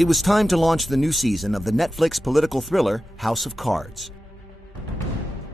It was time to launch the new season of the Netflix political thriller House of Cards.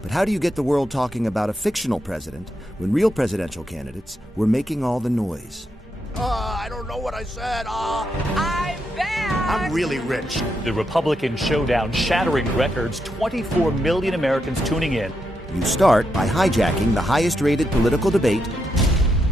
But how do you get the world talking about a fictional president when real presidential candidates were making all the noise? Uh, I don't know what I said. Uh, I'm back. I'm really rich. The Republican showdown shattering records, 24 million Americans tuning in. You start by hijacking the highest rated political debate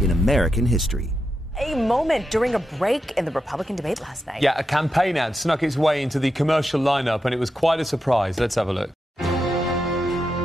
in American history. A moment during a break in the Republican debate last night. Yeah, a campaign ad snuck its way into the commercial lineup, and it was quite a surprise. Let's have a look.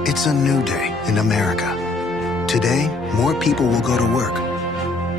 It's a new day in America. Today, more people will go to work,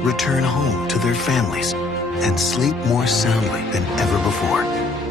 return home to their families, and sleep more soundly than ever before.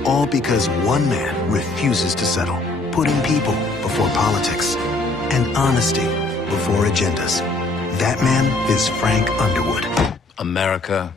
All because one man refuses to settle, putting people before politics and honesty before agendas. That man is Frank Underwood. America,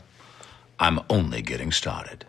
I'm only getting started.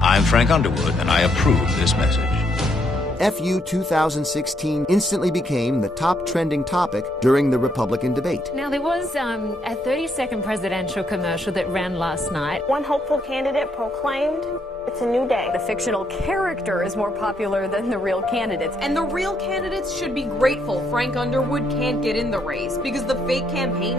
I'm Frank Underwood, and I approve this message. FU 2016 instantly became the top trending topic during the Republican debate. Now, there was um, a 30 second presidential commercial that ran last night. One hopeful candidate proclaimed it's a new day. The fictional character is more popular than the real candidates. And the real candidates should be grateful Frank Underwood can't get in the race because the fake campaign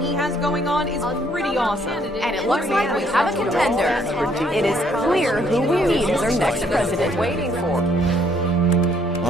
he has going on is pretty awesome. And it looks like we have a contender. It is clear who we need as our next president. Waiting for.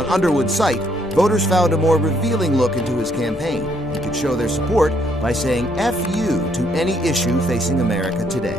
On Underwood's site, voters found a more revealing look into his campaign and could show their support by saying F FU to any issue facing America today.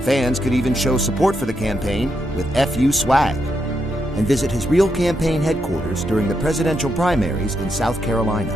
Fans could even show support for the campaign with FU swag and visit his real campaign headquarters during the presidential primaries in South Carolina.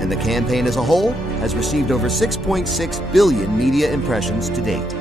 And the campaign as a whole has received over 6.6 billion media impressions to date,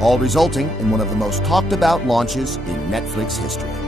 all resulting in one of the most talked about launches in Netflix history.